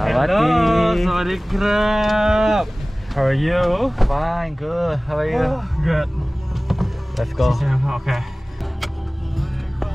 Sawadee. Hello, Sawadee Krab. How are you? Fine, good. How are you? Oh, good. Let's go. Okay.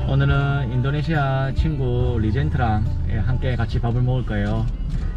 오늘은 인도네시아 친구 리젠트랑 예, 함께 같이 밥을 먹을 거예요.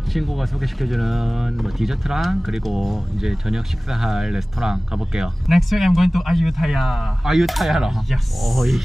친구가 소개시켜주는 뭐 디저트랑 그리고 이제 저녁 식사할 레스토랑 가볼게요. Next week I'm going to Ayutthaya. 아유타야로. Yes. 오이.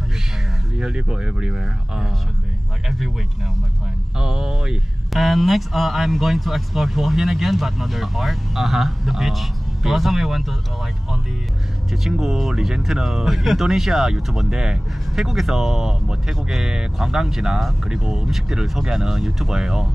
Ayutthaya. Really go everywhere. Yeah, 어. should be. Like every week now, my plan. 오이. And next, uh, I'm going to explore Hua Hin again, but another part, 아하. the beach. The last time we went to uh, like only. 제 친구 리젠트는 인도네시아 유튜버인데 태국에서 뭐 태국의 관광지나 그리고 음식들을 소개하는 유튜버예요.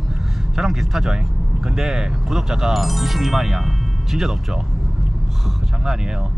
저랑 비슷하죠. 근데 구독자가 22만이야. 진짜 높죠. 장난 아니에요.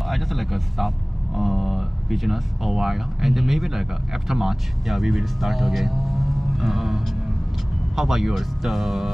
I just like a stop uh, business a while and then maybe like uh, after March, yeah, we will start again. Uh-uh. How about yours? The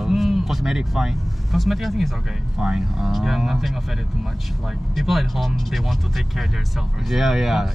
Mm. cosmetic fine, Cosmetic, I think is okay. fine. Uh, Yeah, nothing offended too much. Like people at home, they want to take care of themselves. Right? Yeah, yeah.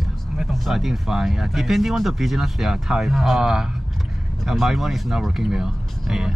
So I think it's fine. Yeah, depending on the business yeah, type. Ah. Uh, yeah, my one is not working well. Yeah.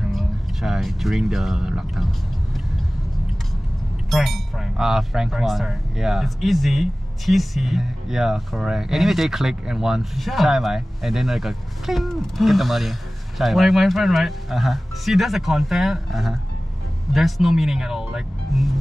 Try during the lockdown. Frank, Frank. Ah, Frank Prankster. one. Yeah. It's easy. TC. Yeah, correct. Anyway, they click and once. Yeah. Try my and then like a cling, get the money. Like my friend, right? Uh huh. See, there's a content. Uh huh. There's no meaning at all. Like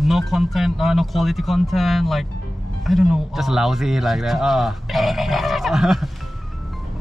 no content, uh, no quality content. Like I don't know. Just uh, lousy like that. Ah.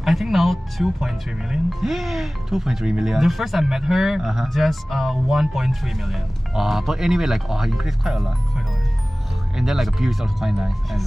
I think now 2.3 million. 2.3 million. The first I met her, Uh-huh. just uh 1.3 million. Ah, but anyway, like oh, increased quite a lot. Quite a lot. And then like the view is also quite nice. And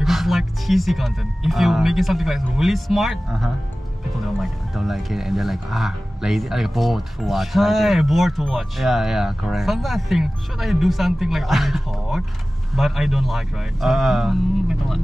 Because like cheesy content. If you're Ah. making something like really smart, uh huh. People don't like it. Don't like it, and they're like ah, lazy, like bored to watch. like Hi, bored to watch. Yeah, yeah, correct. Sometimes I think, should I do something like only talk? But I don't like, right? So, Ah. mm, I don't like.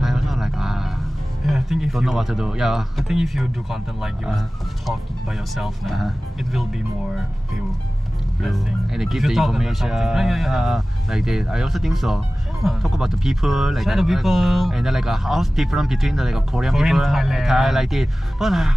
I also like ah, Yeah, I think if don't you, know what to do. Yeah. I think if you do content like you Uh-huh. talk by yourself, then Uh-huh. it will be more view. I Blue. And they give the information. Yeah, yeah, yeah. uh, like this. I also think so. Yeah. Talk about the people, like the that, people. and then like uh, how's different between the like a Korean, Korean, people, and Thailand. Thai, like this. But uh,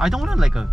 I don't want to like a.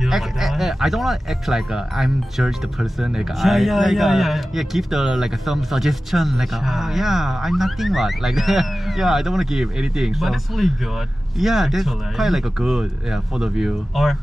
Don't Act, act- I don't want to act like uh, I'm judge the person like Yeah, I yeah, like, yeah, uh, yeah, yeah. give the like some suggestion like uh, ah, Yeah. yeah I'm nothing what like Yeah, yeah. yeah I don't want to give anything But so it's really good. yeah that's actually. quite like a good yeah for the view Or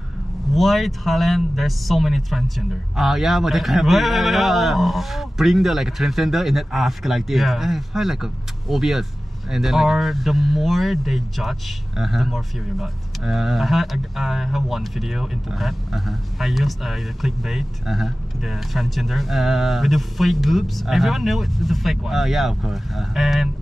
why Thailand? There's so many transgender. Ah, yeah, but they kind of Right, right, right, yeah. Bring the like transgender and then ask like this. Yeah. Eh, like a, obvious. And then like, or the more they judge, Uh-huh. the more view you got. I uh, had I have one video in Phuket. uh huh, I used uh, the clickbait, uh huh. the transgender Uh, with the fake boobs. Uh-huh. Everyone knew it's the fake one. oh yeah, of course. Uh, And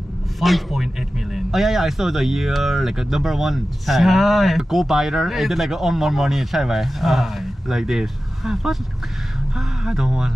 5.8 million. oh yeah, yeah. I saw the year like a number one. Chai. Go buyer and then like earn more money. Chai, right? Chai. like this. Ah, But ah, I don't want.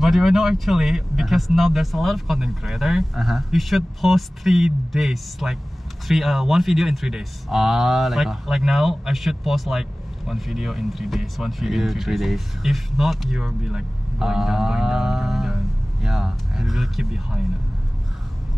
But you know actually, because now there's a lot of content creator, Uh huh. you should post three days, like three uh one video in three days. Ah, like, Like uh, like now, I should post like one video in three days, one video in three, three, days. If not, you'll be like going down, going down, going Ah. down. Yeah. And you will keep behind.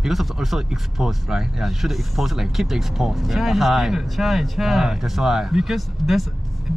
Because of also exposed, right? Yeah, should expose like keep the exposed. Just high. Chai, chai. Ah, that's why. Because there's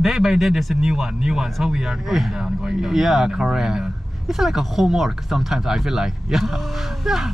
day by day there's a new one, new one. So we are going down, going down. Yeah, going down, correct. down. It's like a homework sometimes I feel like. Yeah. yeah.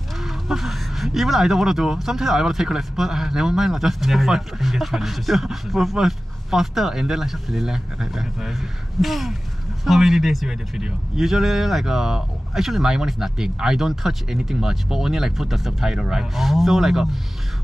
Even I don't want to do. Sometimes I want to take less, but uh, never mind. Like, just Yeah, yeah, first. engagement, just- just first, faster, and then like just relax. Like that. How many days you edit video? Usually like uh, actually my one is nothing. I don't touch anything much, but only like put the subtitle right. Oh. So like uh,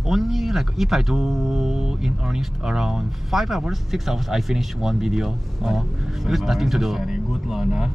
only like if I do in earnest around five hours, six hours, I finish one video. Uh, there's nothing to do. Very good lah, nah.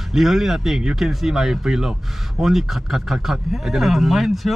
Really nothing. You can see my below. Only cut, cut, cut, cut. and then Yeah, like, mine too.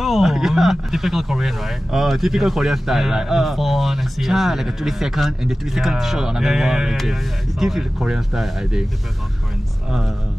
Yeah. Typical Korean, right? Uh, typical Yeah. Korean style, yeah, right? the Uh, phone, I see. I yeah, see, like a yeah, 30 yeah. second and the 30 second Yeah, show another yeah, one. yeah, like yeah, this. yeah, I It saw gives you it. the Korean style, I think. Typical Korean style. Uh,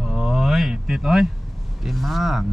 โอ้ยติดเอ้ย Nah.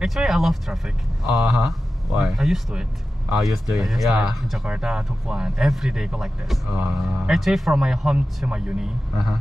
Actually, I love traffic. Uh huh. Why? I used to it. I used to it. I used yeah. To it in Jakarta, one every day go like this. Uh. Actually, from my home to my uni, uh huh,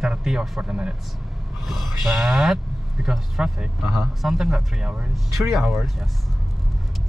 30 or 40 minutes. Oh, but because traffic, uh huh, sometimes like three hours. Three hours. Yes.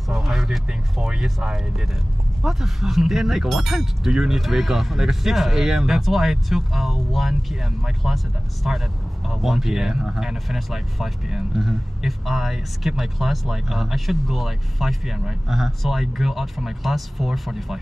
So oh. how do you think four years I did it? What the fuck? then like what time do you need to wake up? Like 6 a.m. Yeah, that's why I took uh, 1 p.m. My class started. at uh, 1 p.m. uh-huh. and I finish like 5 p.m. Mhm. If I skip my class, like uh, Uh-huh. I should go like 5 p.m. right? Uh-huh. So I go out from my class 4:45.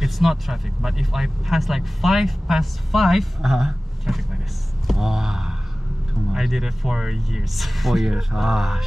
It's not traffic, but if I pass like 5 past 5, Uh-huh. traffic like this. Wow. Too much. I did it for years. Four years. Ah,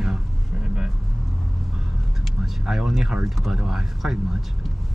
yeah. Very bad. Too much. I only heard, but wow, it's quite much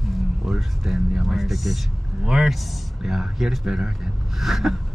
Mm, worse than yeah, my expectation. Worse. Yeah, here is better then.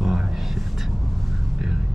oh shit. Really.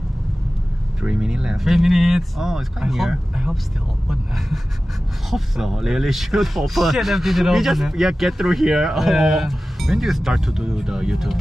Three minutes left. Three minutes. Oh, it's quite I near. hope, I hope still open. Hope so. Really should open. Shit, if they didn't we just it. yeah get through here. Yeah. Oh. When do you start to do the YouTube?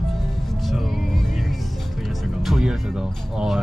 Two years. Two years ago. Two years ago. Oh.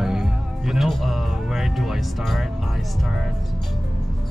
You know, uh, where do I start? I start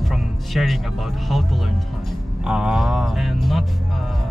from sharing about how to learn Thai. Ah. And not, uh, I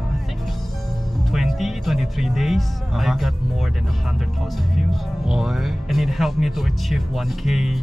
20, 23 days, Uh-huh. I got more than 100,000 views. Oh. And it helped me to achieve 1K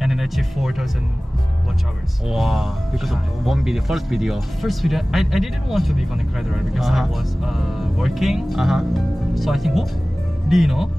and then achieve 4,000 watch hours. Wow. Because of one video, first video. First video, I, I didn't want to be content creator right? because I Uh-huh. was uh, working. Uh huh. So I think, oh, Dino,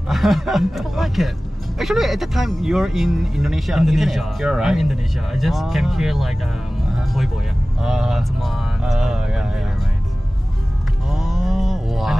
and people like it. Actually, at the time you're in Indonesia. Indonesia. You're right. I'm Indonesia. I just came Ah. here like um, Uh-huh. boy boy, yeah. Ah. Once a month. Ah, I yeah, yeah. right?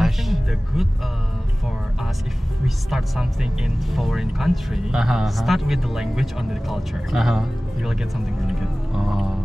Oh, I think the good uh, for us if we start something in foreign country, Uh-huh, uh-huh. start with the language and the culture. Uh huh. You'll get something really good. Oh.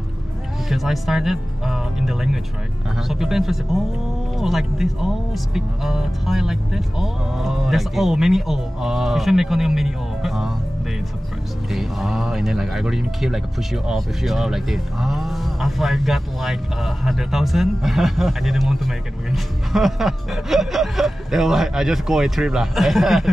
Because I started uh, in the language, right? Uh-huh. So people interested. Oh, like this. Oh, speak uh, Thai like this. Oh, Oh, there's like oh many oh. Oh. You should make only many oh. Oh. They subscribe. They, oh, and then like algorithm keep like push you up, push you up like this. Ah after I got like a hundred thousand, I didn't want to make it win. then what? I just go a trip lah. yeah,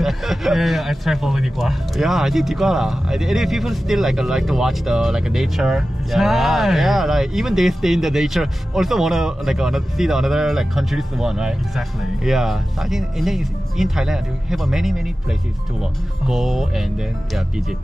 yeah, I travel in Tikwa. Yeah, I think Tikwa lah. I think people still like like to watch the like nature. Yeah, yeah, like even they stay in the nature. Also wanna like wanna see the another like country's one, right? Exactly. Yeah, so I think in, in Thailand you have many many places to go oh. and then yeah visit.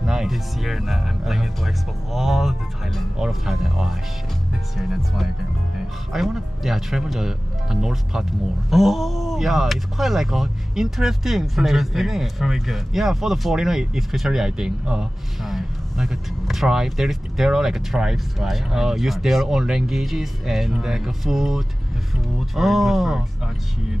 Nice. This year, nah, I'm planning Uh-huh. to explore all the Thailand. All of Thailand. Oh shit. This year, that's why I can play. I wanna yeah travel the, the north part more. Oh, Yeah, it's quite like a interesting place, interesting. isn't it? Very good. Yeah, for the foreigner especially, I think. Uh, Right. like a t- tribe. There is there are like a tribes, right? Tribe, uh, use tribes. their own languages and like a Right. food. The food very Oh. good for uh, cheap.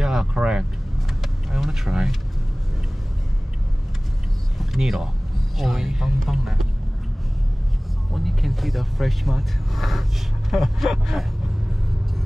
Yeah, correct. I wanna try. Niro. ใช่ต้อ Oi, Hong Kong na. Only can see the fresh mart.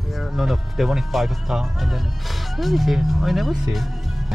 Here, no, no, the one is five star, and then let me see. I never see.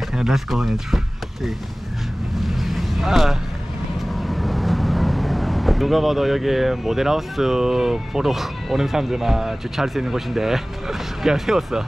Okay, let's go and see. Ah. 누가 봐도 여기 모델하우스 보러 오는 사람들만 주차할 수 있는 곳인데 그냥 세웠어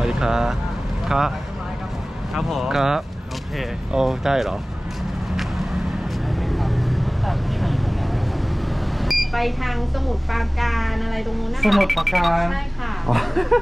어디 가? 가? 가보 가 ผม 가? โอเค 어, ได้เหรอ ไปทางสมุทรปราการอะไรตรงนู้นนะคะสมุทรปราการใช่ค่ะอ๋อ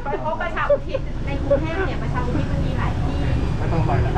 ไปเพราะประชาอุทิศในกรุงเทพเนี่ยประชาอุทิศมันมีหลายที่ไม่ต้องไปแล้ว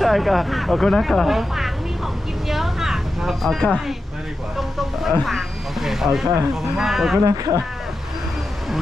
ใช่ค่ะขอบคุณนะครัห้บวยขวางมีของกินเยอะค่ะครับเอาค่ะใช่ไม่ดีกว่าตรงตรงห้วยขวางโอเคเอาค่ะขอบคุณมากขอบคุณนะครับ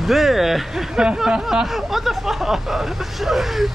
there. what the fuck?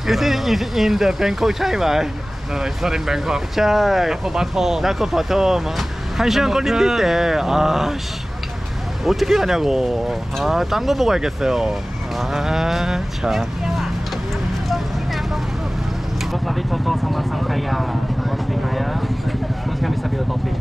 Is it is it in the Bangkok Chai Mai? No, it's not in Bangkok. Chai. 나코 바텀. 나코 바텀. 한 시간 걸린대. 아 씨. 어떻게 가냐고. 아, 딴 거 보고 알겠어요. 아, 참. Terus tadi contoh sama sang kaya, kopi kaya. Terus kami sambil topping.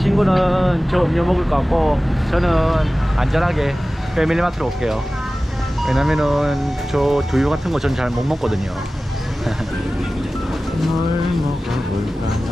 친구는 저 음료 먹을 것 같고 저는 안전하게 패밀리마트로 올게요 왜냐면은 저 두유 같은 거 전 잘 못 먹거든요 뭘 먹어볼까나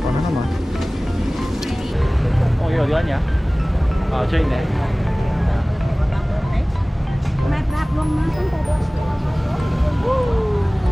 어, 바나나만 어 얘 어디 갔냐? 아 저 있네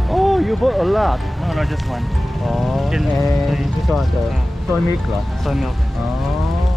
Oh, you bought a lot. No, no, just one. Oh, can, and this one. Uh. soy milk เหรอ soy milk Oh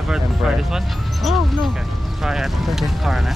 ever And try bread. this one Oh no okay try at car na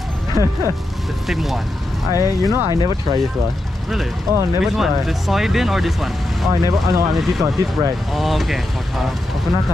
the steam one I you know I never try this one. really Oh, never which one try. the soybean or this one Oh, I never. I know. I mean this one. This bread. Oh, okay. 아, 어, 끝났다.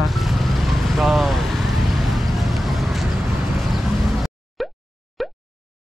Go.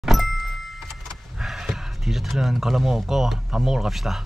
디저트는 걸러 먹었고 밥 먹으러 갑시다.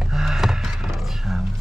아, 참.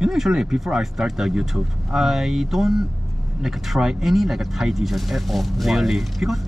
You know, usually before I start the YouTube, I don't like try any like a Thai dishes at all, Why? really, because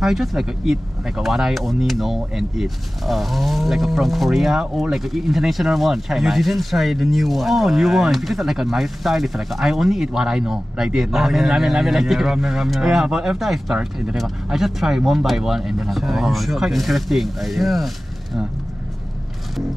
I just like eat like what I only know and eat, uh, Oh. like from Korea or like international one. Try You my- didn't try the new one. Oh, new right? one because like my style is like I only eat what I know, like this Oh, ramen, yeah, ramen, yeah, ramen, yeah, like yeah, this. ramen, ramen, Yeah, but after I start, and then I, I just try one by one, and then I go, Yeah, oh, it's quite yeah. interesting. Like, Yeah. Uh.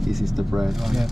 This is the bread. Yeah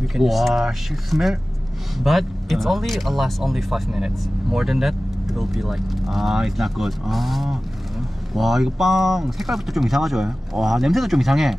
You can. Just, Wow, she smell. but it's Uh. only uh, last only five minutes. More than that, it will be like. 아, it's not good. 아, 와 이거 빵 색깔부터 좀 이상하죠? 와 냄새도 좀 이상해.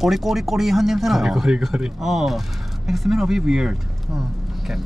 꼬리꼬리꼬리한 냄새 나요. 거리. 어, it smell a bit weird. 어, Okay.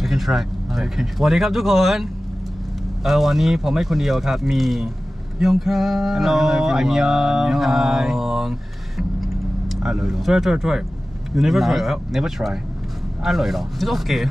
you can try. 아, you can. สวัสดีครับทุกคน เออวันนี้ผมไม่คนเดียวครับ มียองครับ Hello, I'm Yong. Hi. ยอง อร่อยเหรอ ช่วยช่วยช่วย you never no, try it out? Never try. I know it all. It's okay.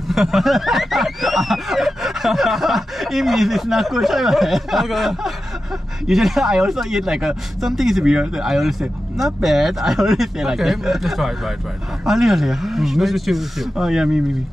it means it's not good. okay. Oh, Usually I also eat like a, something is weird. I always say, not bad. I always say okay, like Okay, just try try try. Oh, really? really? Let's, let's, oh yeah, me, me, me.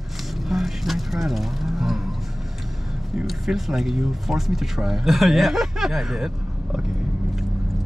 Oh, should I try it all? Hmm. It feels like you forced me to try. yeah, yeah I did. Okay.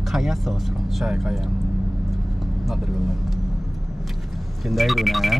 Kaya sauce. ใช่ kaya. Not that well. 겐다이로나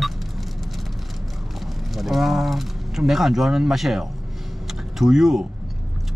아, 좀 내가 안 좋아하는 맛이에요 두유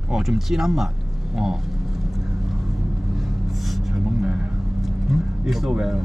어 좀 진한 맛어잘 먹네 It's so well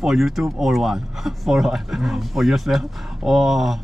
For YouTube or what? For what? For yourself? Oh,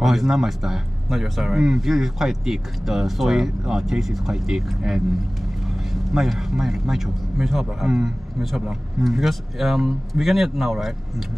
oh it's not my style Not your style, right? Mm, because it's quite thick. The soy uh, taste is quite thick, and ไม่ไม่ไม่ชอบ ไม่ชอบเหรอครับ อืม ไม่ชอบเหรอ อืม because um we can eat now right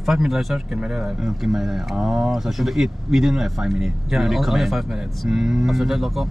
five minutes later กินไม่ได้เลย เออกินไม่ได้อ๋อ so should eat within like five minutes yeah You only recommend? five minutes อืม after that เราก็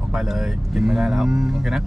ออกไปเลย กินไม่ได้แล้ว อืม โอเคนะ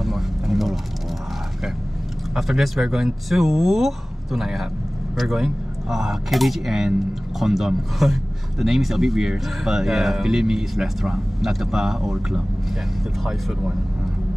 one more อันนี้เหรอว้า okay after this we're going to ตัวไหนครับ we're going อ่า cabbage and condom the name is a bit weird but yeah, Yeah. believe me it's restaurant not the bar or club yeah the Thai food one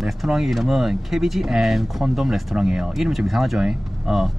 레스토랑의 이름은 캐비지 앤 콘돔 레스토랑이에요. 이름이 좀 이상하죠? 어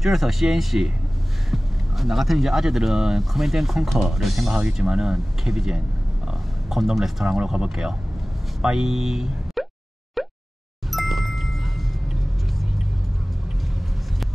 줄여서 CNC 나 같은 이제 아재들은 커맨드 앤 컨커를 생각하겠지만은 캐비지 앤 어, 콘돔 레스토랑으로 가볼게요. 빠이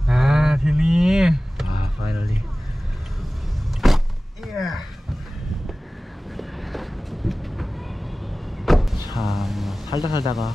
아ทีนี้ 아 finally 참 살다 살다가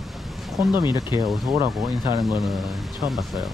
콘돔이 이렇게 어서 오라고 인사하는 거는 처음 봤어요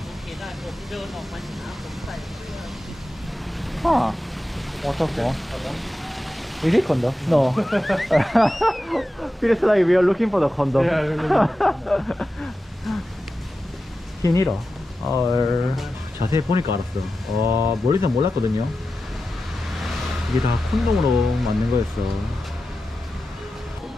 아 어떻고? Is it condom? No. Feels like we are looking for the condom. 비닐어. 어, 자세히 보니까 알았어. 어, 머리서 몰랐거든요. 이게 다 콘돔으로 만든 거였어.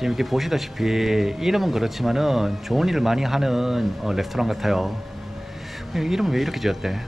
지금 이렇게 보시다시피 이름은 그렇지만은 좋은 일을 많이 하는 어, 레스토랑 같아요. 이름은 왜 이렇게 지었대?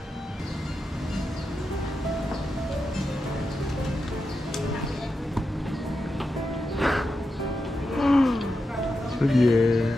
저기에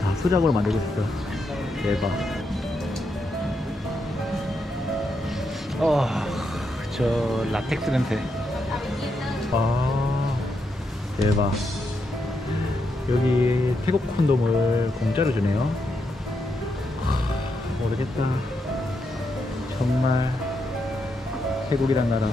다 수작으로 만들고 있어. 대박. 어, 저 라텍스 냄새. 아, 대박. 여기 태국 콘돔을 공짜로 주네요. 하, 모르겠다. 정말 태국이란 나라.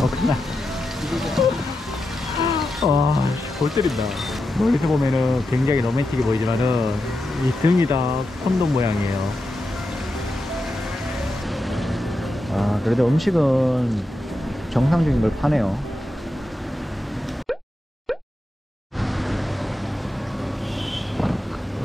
어, 그나. 아, 골 때린다. 멀리서 보면은 굉장히 로맨틱해 보이지만은 이 등이 다 콘돔 모양이에요. 아, 그래도 음식은 정상적인 걸 파네요.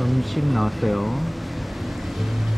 음식 나왔어요.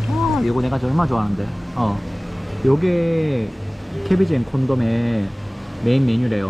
아, 이거 내가 얼마 좋아하는데. 어. 요게 캐비지 앤 콘돔의 메인 메뉴래요.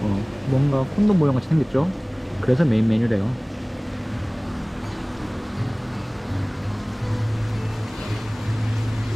어, 뭔가 콘돔 모양 같이 생겼죠? 그래서 메인 메뉴래요.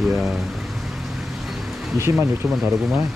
이야, 20만 요초만 다르구만.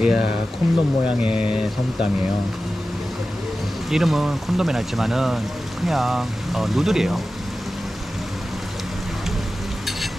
이야, 콘돔 모양의 솜땀이에요. 이름은 콘돔이 났지만은 그냥 어, 누들이에요.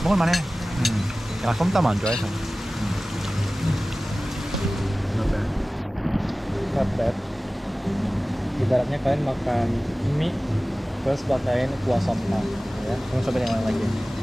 먹을만해. 음. 내가 솜땀 안 좋아해서. not bad ibaratnya kalian makan mie terus pakai kuah somtam ya kamu cobain yang lain lagi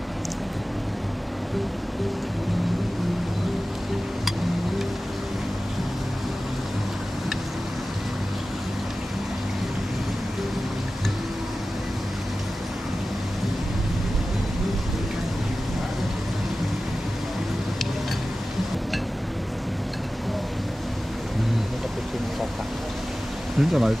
진짜 맛있어.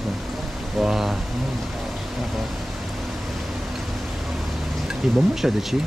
와, enak banget 이뭔 맛이야 대체?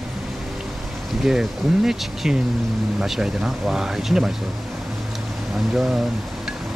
이게 국내 치킨 맛이라 해야 되나? 와, 이거 진짜 맛있어요. 완전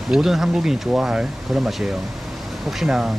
모든 한국인이 좋아할 그런 맛이에요. 혹시나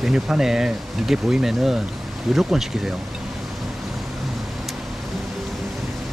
메뉴판에 이게 보이면은 무조건 시키세요.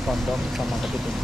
kondom sama kepiting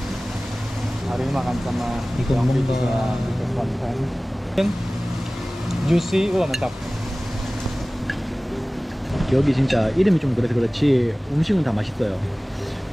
hari makan sama konten juicy 우와 mantap 여기 진짜 이름이 좀 그래서 그렇지. 음식은 다 맛있어요.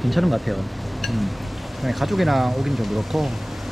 괜찮은 것 같아요. 음. 가족이랑 오긴 좀 그렇고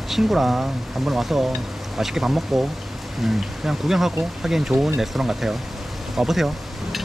친구랑 한번 와서 맛있게 밥 먹고 음. 그냥 구경하고 하기엔 좋은 레스토랑 같아요. 와보세요. 음.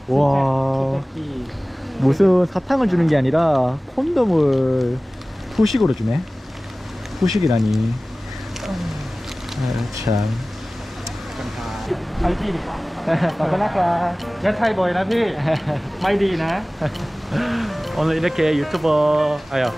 와. 무슨 사탕을 주는 게 아니라 콘돔을 후식으로 주네. 후식이라니. 아, 참. 오늘 이렇게 유튜버 아야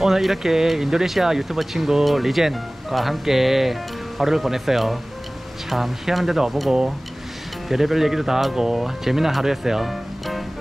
오늘 이렇게 인도네시아 유튜버 친구 리젠과 함께 하루를 보냈어요. 참 희한한 데도 와보고 별의별 얘기도 다 하고 재미난 하루였어요.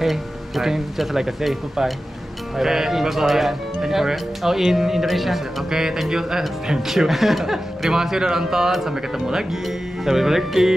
헤이. You just like say goodbye Okay, in bye-bye. Korean In Korean? Oh in Indonesia Oke, thank you. Eh, Thank you terima kasih udah nonton. Sampai ketemu lagi. Sampai jumpa lagi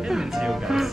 It means you guys.